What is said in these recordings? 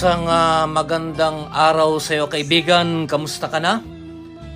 Isang ah, magandang araw sa iyo kaibigan. Kamusta ka na?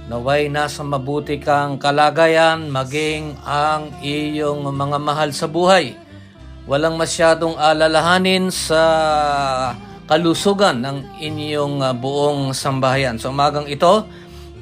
Naway nasa mabuti kang kalagayan maging ang iyong mga mahal sa buhay. Walang masyadong alalahanin sa kalusugan ng inyong ah, buong sambahayan. So umagang ito,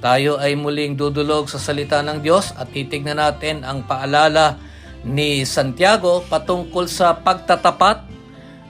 tayo ay muling dudulog sa salita ng Diyos at titignan natin ang paalala ni Santiago patungkol sa pagtatapat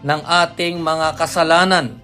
ng ating mga kasalanan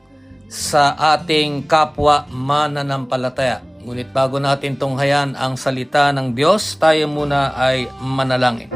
sa ating kapwa mananampalataya. Ngunit bago natin tunghayan ang salita ng Diyos, tayo muna ay manalangin.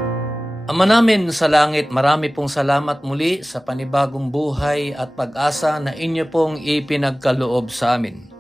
Ama namin sa langit, marami pong salamat muli sa panibagong buhay at pag-asa na inyo pong ipinagkaloob sa amin.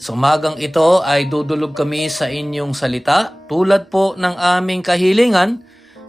Sa umagang ito ay dudulog kami sa inyong salita tulad po ng aming kahilingan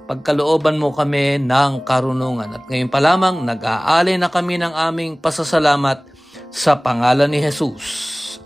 pagkalooban mo kami ng karunungan. At ngayon pa lamang, nag-aali na kami ng aming pasasalamat sa pangalan ni Jesus.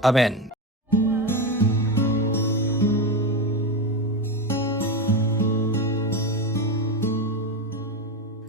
Amen.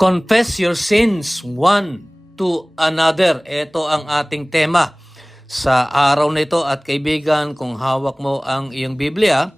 Confess your sins one to another. Ito ang ating tema sa araw na ito at kaibigan kung hawak mo ang iyong Biblia,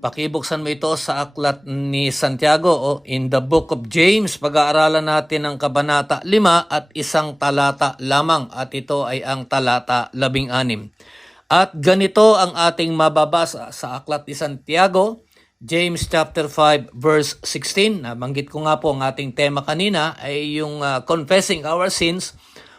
Pakibuksan mo ito sa aklat ni Santiago o in the book of James. Pag-aaralan natin ang kabanata 5 at isang talata lamang at ito ay ang talata 16. At ganito ang ating mababasa sa aklat ni Santiago, James chapter 5 verse 16. Nabanggit ko nga po ang ating tema kanina ay yung uh, confessing our sins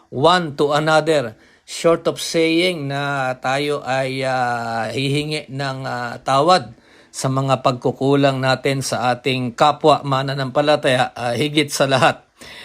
one to another. Short of saying na tayo ay uh, hihingi ng uh, tawad sa mga pagkukulang natin sa ating kapwa mananampalataya uh, higit sa lahat.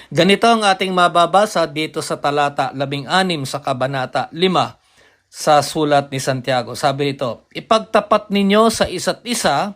Ganito ang ating mababasa dito sa talata 16 sa kabanata 5 sa sulat ni Santiago. Sabi nito, ipagtapat ninyo sa isa't isa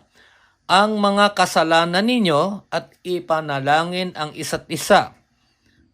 ang mga kasalanan ninyo at ipanalangin ang isa't isa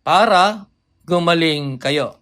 para gumaling kayo.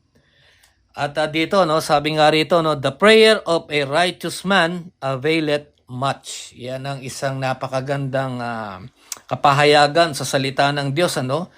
At uh, dito no, sabi nga rito no, the prayer of a righteous man availeth much. Yan ang isang napakagandang uh, kapahayagan sa salita ng Diyos ano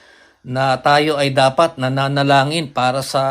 na tayo ay dapat nananalangin para sa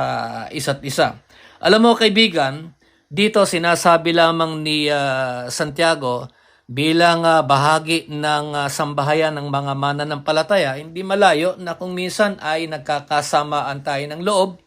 isa't isa. Alam mo kaibigan, dito sinasabi lamang ni uh, Santiago bilang uh, bahagi ng uh, sambahayan ng mga mananampalataya, hindi malayo na kung minsan ay nagkakasamaan tayo ng loob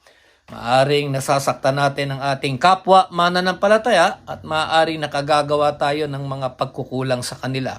Maaring nasasaktan natin ang ating kapwa mananampalataya at maaring nakagagawa tayo ng mga pagkukulang sa kanila.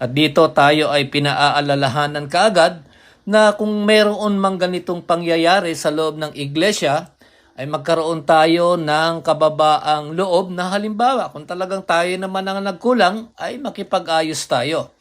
At dito tayo ay pinaaalalahanan kaagad na kung mayroon mang ganitong pangyayari sa loob ng iglesia, ay magkaroon tayo ng kababaang loob na halimbawa kung talagang tayo naman ang nagkulang ay makipag-ayos tayo.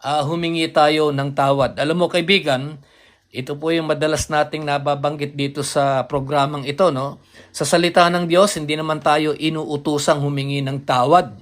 Uh, humingi tayo ng tawad. Alam mo kaibigan, ito po yung madalas nating nababanggit dito sa programang ito, no? Sa salita ng Diyos, hindi naman tayo inuutusang humingi ng tawad.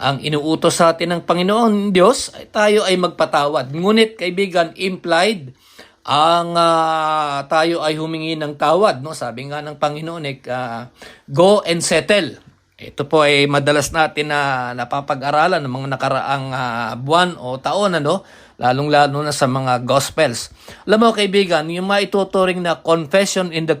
Ang inuutos sa atin ng Panginoon Diyos, ay tayo ay magpatawad. Ngunit, kaibigan, implied ang uh, tayo ay humingi ng tawad, no? Sabi nga ng Panginoon, eh, uh, go and settle. Ito po ay madalas natin na napapag-aralan ng mga nakaraang uh, buwan o taon, ano? Lalong-lalo na sa mga gospels. Alam mo kaibigan, yung maituturing na confession in the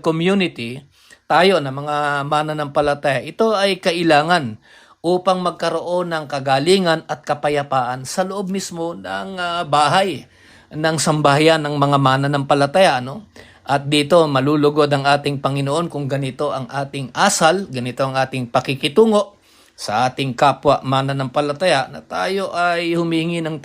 community, tayo na mga mananampalataya, ito ay kailangan upang magkaroon ng kagalingan at kapayapaan sa loob mismo ng uh, bahay ng sambahayan ng mga mananampalataya. No? At dito malulugod ang ating Panginoon kung ganito ang ating asal, ganito ang ating pakikitungo sa ating kapwa mananampalataya na tayo ay humingi ng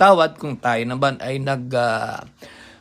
tawad kung tayo naman ay nag ah,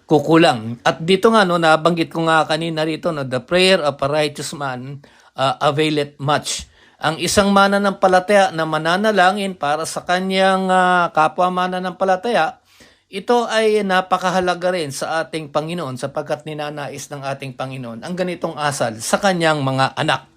kukulang. At dito nga no nabanggit ko nga kanina rito no the prayer of a righteous man uh, availeth much. Ang isang mananampalataya na mananalangin para sa kanyang ah, kapwa mananampalataya ito ay napakahalaga rin sa ating Panginoon sapagkat ninanais ng ating Panginoon ang ganitong asal sa kanyang mga anak.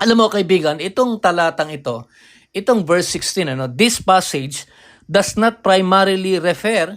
Alam mo kaibigan, itong talatang ito, itong verse 16, ano, this passage does not primarily refer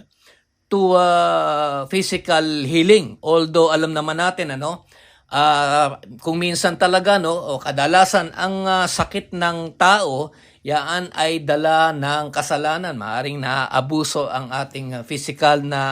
to uh, physical healing. Although alam naman natin ano, ah, kung minsan talaga no o kadalasan ang ah, sakit ng tao yaan ay dala ng kasalanan. Maaring naaabuso ang ating ah, physical na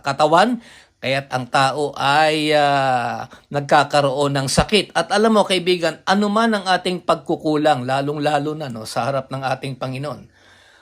katawan kaya't ang tao ay ah, nagkakaroon ng sakit. At alam mo kaibigan, anuman ang ating pagkukulang lalong-lalo na no sa harap ng ating Panginoon.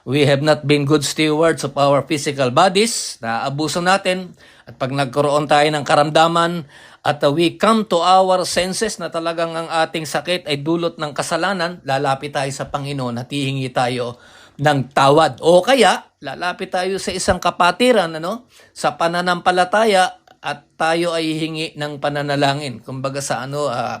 We have not been good stewards of our physical bodies. Naabuso natin. At pag nagkaroon tayo ng karamdaman at uh, we come to our senses na talagang ang ating sakit ay dulot ng kasalanan, lalapit tayo sa Panginoon at hihingi tayo ng tawad. O kaya, lalapit tayo sa isang kapatiran ano, sa pananampalataya at tayo ay hihingi ng pananalangin. Kumbaga sa ano, ah,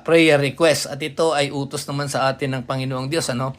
prayer request. At ito ay utos naman sa atin ng Panginoong Diyos. Ano?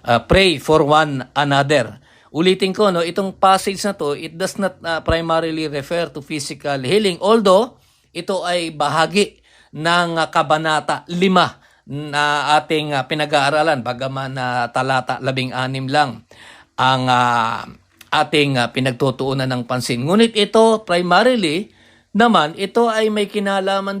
Uh, pray for one another. Ulitin ko, no, itong passage na to, it does not uh, primarily refer to physical healing. Although, ito ay bahagi ng uh, kabanata 5 na ating uh, pinag-aaralan. Bagaman na talata 16 lang ang uh, ating uh, pinagtutuunan ng pansin. Ngunit ito primarily naman ito ay may kinalaman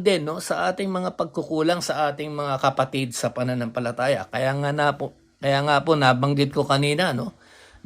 din no sa ating mga pagkukulang sa ating mga kapatid sa pananampalataya. Kaya nga na po, kaya nga po nabanggit ko kanina no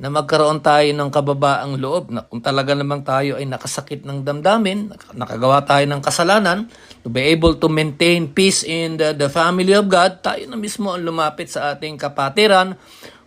na magkaroon tayo ng kababaang loob na kung talaga namang tayo ay nakasakit ng damdamin, nak- nakagawa tayo ng kasalanan, to be able to maintain peace in the, the family of God, tayo na mismo ang lumapit sa ating kapatiran,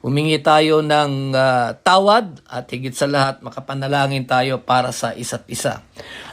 humingi tayo ng ah, tawad at higit sa lahat makapanalangin tayo para sa isa't isa.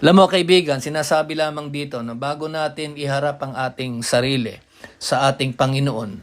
Alam mo kaibigan, sinasabi lamang dito na bago natin iharap ang ating sarili sa ating Panginoon,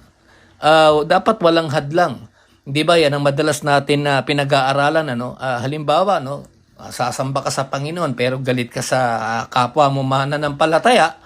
ah, dapat walang hadlang. Di ba yan ang madalas natin na pinag-aaralan ano? Ah, halimbawa no, sasamba ka sa Panginoon pero galit ka sa ah, kapwa mo mananampalataya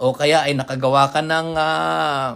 o kaya ay nakagawa ka ng ah,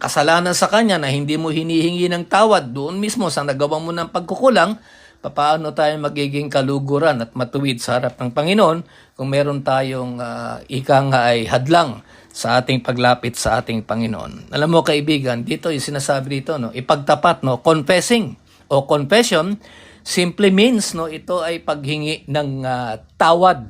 kasalanan sa kanya na hindi mo hinihingi ng tawad doon mismo sa nagawa mo ng pagkukulang, paano tayo magiging kaluguran at matuwid sa harap ng Panginoon kung meron tayong ah, ika nga ay hadlang sa ating paglapit sa ating Panginoon. Alam mo kaibigan, dito yung sinasabi dito, no, ipagtapat, no, confessing o confession simply means no ito ay paghingi ng ah, tawad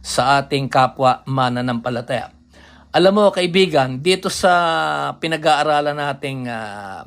sa ating kapwa mananampalataya. Alam mo kaibigan, dito sa pinag-aaralan nating ah,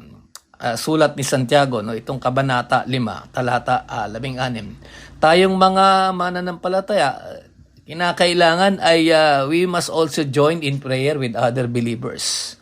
ah, sulat ni Santiago, no, itong kabanata 5, talata ah, 16. Tayong mga mananampalataya, kinakailangan ay ah, we must also join in prayer with other believers.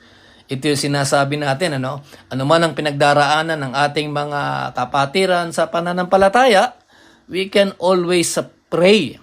Ito yung sinasabi natin, ano? Ano man ang pinagdaraanan ng ating mga kapatiran sa pananampalataya, we can always uh, pray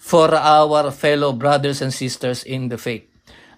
for our fellow brothers and sisters in the faith.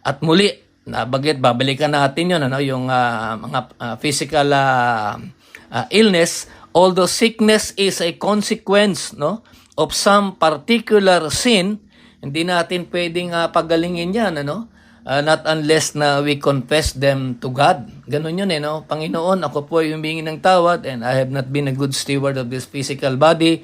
At muli, nabagit, babalikan natin yun, ano, yung ah, mga ah, physical ah, ah, illness, although sickness is a consequence no, of some particular sin, hindi natin pwedeng ah, pagalingin yan, ano? Ah, not unless na we confess them to God. Ganun yun eh, no? Panginoon, ako po ay humingi ng tawad and I have not been a good steward of this physical body.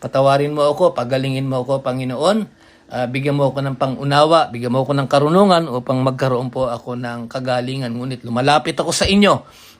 Patawarin mo ako, pagalingin mo ako, Panginoon. Ah, bigyan mo ako ng pangunawa, bigyan mo ako ng karunungan upang magkaroon po ako ng kagalingan. Ngunit lumalapit ako sa inyo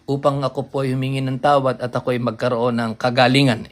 upang ako po humingi ng tawad at ako ay magkaroon ng kagalingan.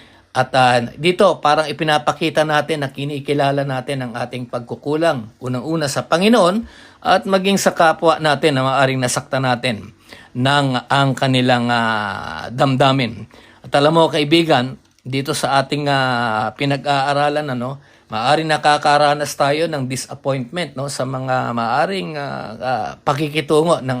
At ah, dito, parang ipinapakita natin na kinikilala natin ang ating pagkukulang. Unang-una sa Panginoon at maging sa kapwa natin na maaring nasakta natin ng ang kanilang ah, damdamin. At alam mo kaibigan, dito sa ating ah, pinag-aaralan ano, maaring nakakaranas tayo ng disappointment no sa mga maaring ah, ah, pakikitungo ng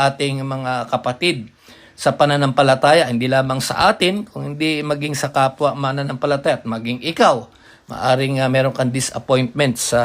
ating mga kapatid sa pananampalataya, hindi lamang sa atin, kung hindi maging sa kapwa mananampalataya at maging ikaw maaring uh, meron kang disappointment sa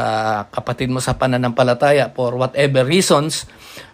kapatid mo sa pananampalataya for whatever reasons,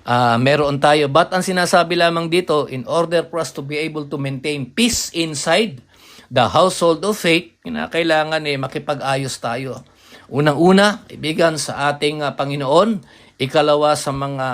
ah, meron tayo. But ang sinasabi lamang dito, in order for us to be able to maintain peace inside the household of faith, kinakailangan eh makipag-ayos tayo. Unang-una, ibigan sa ating ah, Panginoon. Ikalawa sa mga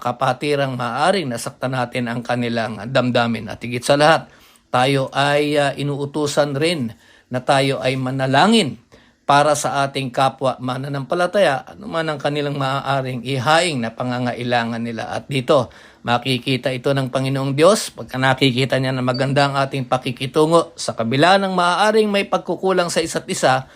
kapatirang maaring nasaktan natin ang kanilang damdamin. At higit sa lahat, tayo ay ah, inuutusan rin na tayo ay manalangin para sa ating kapwa mananampalataya, anuman ang kanilang maaaring ihaing na pangangailangan nila. At dito, makikita ito ng Panginoong Diyos pagka nakikita niya na maganda ang ating pakikitungo sa kabila ng maaaring may pagkukulang sa isa't isa,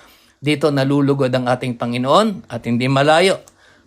dito nalulugod ang ating Panginoon at hindi malayo.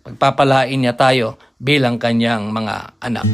Pagpapalain niya tayo bilang kanyang mga anak.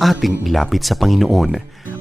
Ating ilapit sa Panginoon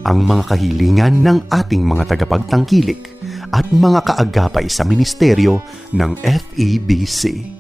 ang mga kahilingan ng ating mga tagapagtangkilik at mga kaagapay sa ministeryo ng FEBC.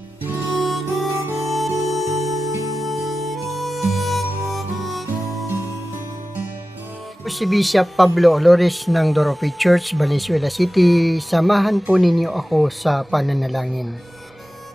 Si Bishop Pablo Olores ng Dorope Church, Valenzuela City. Samahan po ninyo ako sa pananalangin.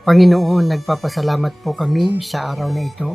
Panginoon, nagpapasalamat po kami sa araw na ito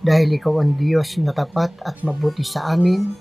dahil ikaw ang Diyos na tapat at mabuti sa amin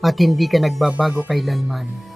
at hindi ka nagbabago kailanman.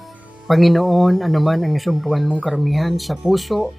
Panginoon, anuman ang sumpuan mong karamihan sa puso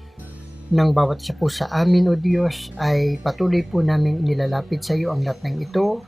ng bawat isa po sa amin, O Diyos, ay patuloy po namin inilalapit sa iyo ang lahat ng ito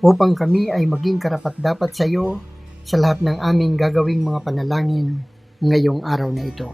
upang kami ay maging karapat-dapat sa iyo sa lahat ng aming gagawing mga panalangin ngayong araw na ito.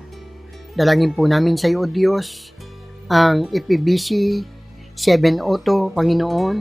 Dalangin po namin sa iyo, O Diyos, ang IPBC 7.0, Panginoon,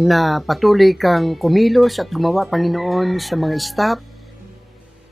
na patuloy kang kumilos at gumawa, Panginoon, sa mga staff,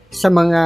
sa mga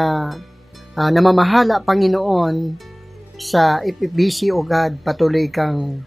ah, namamahala, Panginoon, sa IPBC, O God, patuloy kang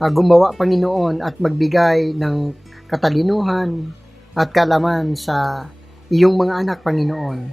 ah, gumawa, Panginoon, at magbigay ng katalinuhan at kalaman sa iyong mga anak, Panginoon,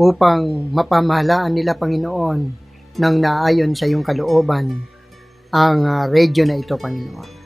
upang mapamahalaan nila, Panginoon, ng naayon sa iyong kalooban ang uh, radyo na ito, Panginoon.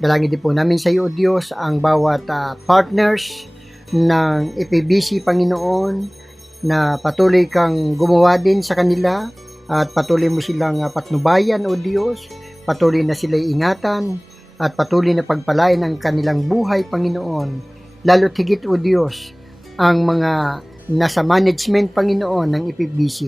Dalangin din po namin sa iyo, O Diyos, ang bawat ah, partners ng IPBC, Panginoon, na patuloy kang gumawa din sa kanila at patuloy mo silang ah, patnubayan, O Diyos. Patuloy na sila ingatan at patuloy na pagpalain ang kanilang buhay, Panginoon. Lalo't higit, O Diyos, ang mga nasa management, Panginoon, ng IPBC.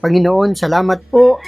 Panginoon, salamat po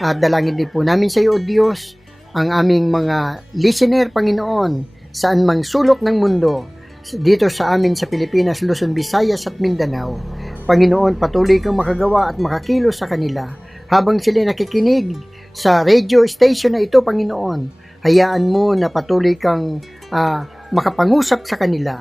at dalangin din po namin sa iyo, O Diyos, ang aming mga listener, Panginoon, saan mang sulok ng mundo, dito sa amin sa Pilipinas, Luzon, Visayas at Mindanao. Panginoon, patuloy kang makagawa at makakilos sa kanila habang sila nakikinig sa radio station na ito, Panginoon. Hayaan mo na patuloy kang ah, makapangusap sa kanila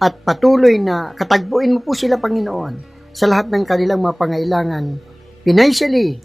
at patuloy na katagpuin mo po sila, Panginoon, sa lahat ng kanilang mga pangailangan financially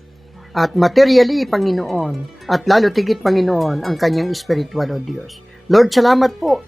at materially, Panginoon, at lalo tigit, Panginoon, ang kanyang spiritual, O Diyos. Lord, salamat po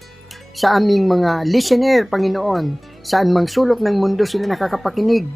sa aming mga listener, Panginoon, saan mang sulok ng mundo sila nakakapakinig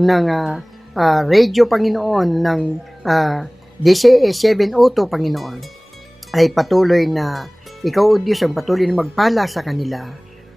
ng ah, ah, radio, Panginoon, ng uh, DCE 702, Panginoon, ay patuloy na ikaw, O Diyos, ang patuloy na magpala sa kanila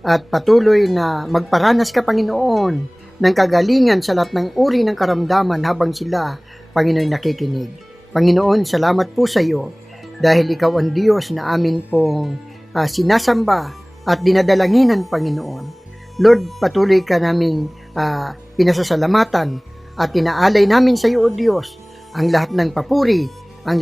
at patuloy na magparanas ka, Panginoon, ng kagalingan sa lahat ng uri ng karamdaman habang sila, Panginoon, nakikinig. Panginoon, salamat po sa iyo dahil ikaw ang Diyos na amin pong ah, sinasamba at dinadalanginan, Panginoon. Lord, patuloy ka naming ah, pinasasalamatan at inaalay namin sa iyo, O Diyos, ang lahat ng papuri, ang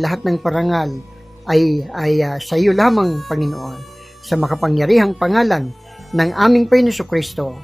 lahat ng parangal ay, ay ah, sa iyo lamang, Panginoon, sa makapangyarihang pangalan ng aming Panginoon Kristo.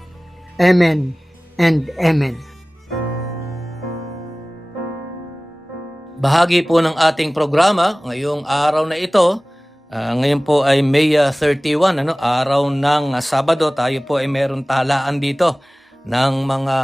Amen and Amen. Bahagi po ng ating programa ngayong araw na ito. Ah, ngayon po ay May ah, 31, ano, araw ng ah, Sabado. Tayo po ay meron talaan dito ng mga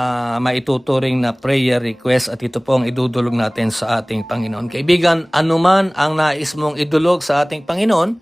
maituturing na prayer request at ito po ang idudulog natin sa ating Panginoon. Kaibigan, anuman ang nais mong idulog sa ating Panginoon,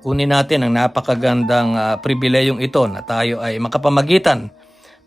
kunin natin ang napakagandang ah, pribileyong ito na tayo ay makapamagitan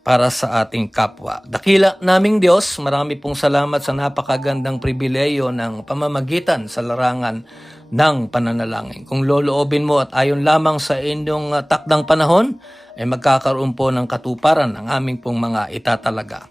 para sa ating kapwa. Dakila naming Diyos, marami pong salamat sa napakagandang pribileyo ng pamamagitan sa larangan ng pananalangin. Kung loloobin mo at ayon lamang sa inyong uh, takdang panahon, ay magkakaroon po ng katuparan ang aming pong mga itatalaga.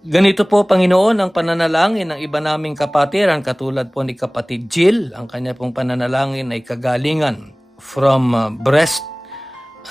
Ganito po, Panginoon, ang pananalangin ng iba naming kapatiran, katulad po ni kapatid Jill, ang kanya pong pananalangin ay kagalingan from uh, breast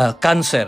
uh, cancer.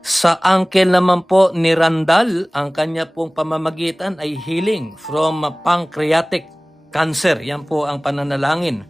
Sa angkel naman po ni Randall, ang kanya pong pamamagitan ay healing from pancreatic cancer. Yan po ang pananalangin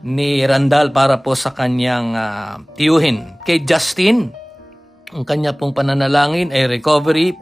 ni Randall para po sa kanyang uh, tiyuhin. Kay Justin, ang kanya pong pananalangin ay recovery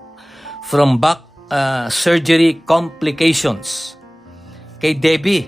from back uh, surgery complications. Kay Debbie,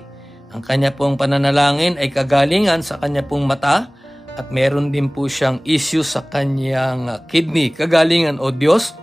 ang kanya pong pananalangin ay kagalingan sa kanya pong mata at meron din po siyang issue sa kanyang uh, kidney. Kagalingan o Diyos,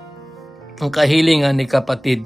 ang kahilingan ni kapatid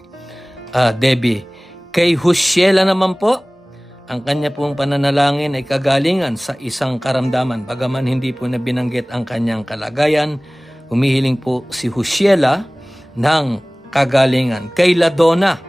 uh, Debbie. Kay Hushela naman po, ang kanya pong pananalangin ay kagalingan sa isang karamdaman. Bagaman hindi po na binanggit ang kanyang kalagayan, humihiling po si Hushela ng kagalingan. Kay Ladona,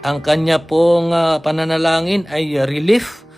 ang kanya pong ah, pananalangin ay relief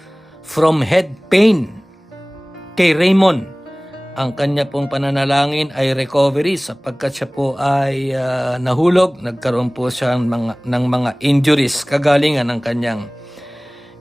from head pain. Kay Raymond, ang kanya pong pananalangin ay recovery sapagkat siya po ay ah, nahulog, nagkaroon po siya ng mga, ng mga injuries, kagalingan ng kanyang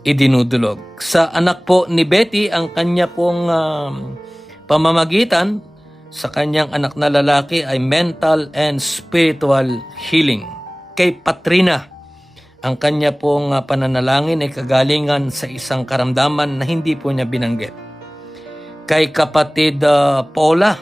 idinudulog. Sa anak po ni Betty, ang kanya pong um, pamamagitan sa kanyang anak na lalaki ay mental and spiritual healing. Kay Patrina, ang kanya pong uh, pananalangin ay kagalingan sa isang karamdaman na hindi po niya binanggit. Kay kapatid uh, Paula,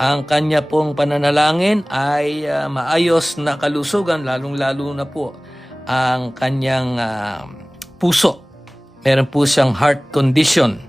ang kanya pong pananalangin ay uh, maayos na kalusugan, lalong-lalo na po ang kanyang uh, puso. Meron po siyang heart condition.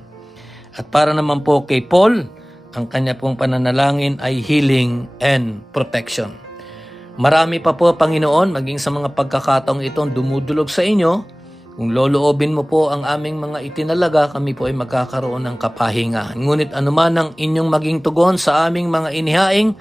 At para naman po kay Paul, ang kanya pong pananalangin ay healing and protection. Marami pa po, Panginoon, maging sa mga pagkakataong itong dumudulog sa inyo. Kung loloobin mo po ang aming mga itinalaga, kami po ay magkakaroon ng kapahinga. Ngunit anuman ang inyong maging tugon sa aming mga inihaing,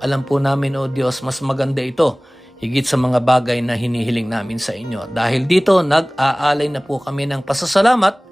alam po namin, O Diyos, mas maganda ito higit sa mga bagay na hinihiling namin sa inyo. Dahil dito, nag-aalay na po kami ng pasasalamat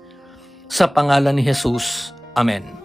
sa pangalan ni Jesus. Amen.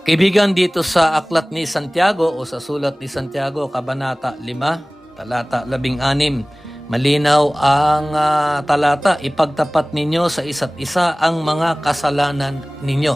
Kaibigan dito sa Aklat ni Santiago o sa Sulat ni Santiago, Kabanata 5, Talata 16, malinaw ang ah, talata, ipagtapat ninyo sa isa't isa ang mga kasalanan ninyo.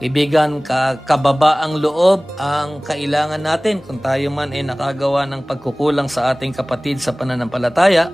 Kaibigan, ka, kababa ang loob ang kailangan natin kung tayo man ay nakagawa ng pagkukulang sa ating kapatid sa pananampalataya.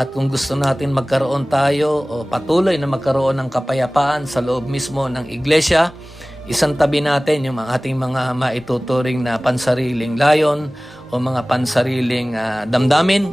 At kung gusto natin magkaroon tayo o patuloy na magkaroon ng kapayapaan sa loob mismo ng iglesia, isang tabi natin yung ating mga maituturing na pansariling layon o mga pansariling ah, damdamin.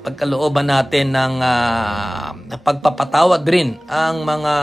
Pagkalooban natin ng ah, pagpapatawad rin ang mga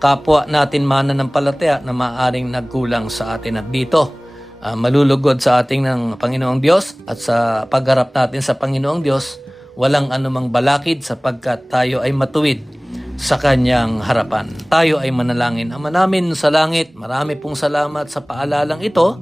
kapwa natin mananampalataya na maaring nagkulang sa atin at dito. ah, malulugod sa ating ng Panginoong Diyos at sa pagharap natin sa Panginoong Diyos, walang anumang balakid sapagkat tayo ay matuwid sa kanyang harapan. Tayo ay manalangin. Ama namin sa langit, marami pong salamat sa paalalang ito.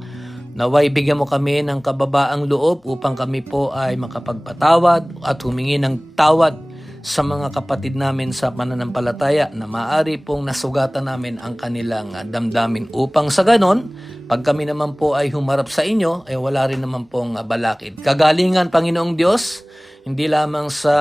Naway bigyan mo kami ng kababaang loob upang kami po ay makapagpatawad at humingi ng tawad sa mga kapatid namin sa pananampalataya na maaari pong nasugatan namin ang kanilang damdamin upang sa ganon, pag kami naman po ay humarap sa inyo, ay wala rin naman pong balakid. Kagalingan, Panginoong Diyos, hindi lamang sa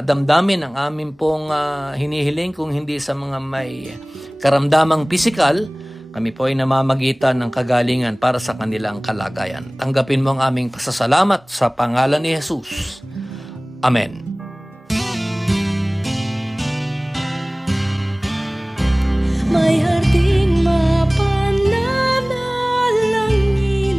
damdamin ang amin pong ah, hinihiling kung hindi sa mga may karamdamang pisikal, kami po ay namamagitan ng kagalingan para sa kanilang kalagayan. Tanggapin mo ang aming pasasalamat sa pangalan ni Jesus. Amen.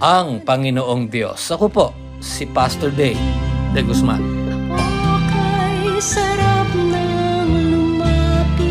ang Panginoong Diyos. Ako po, si Pastor Day de Guzman. Sarap ng lumapit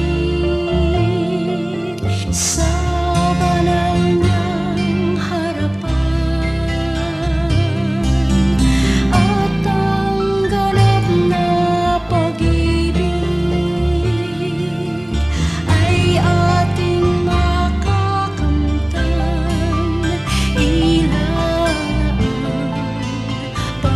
sa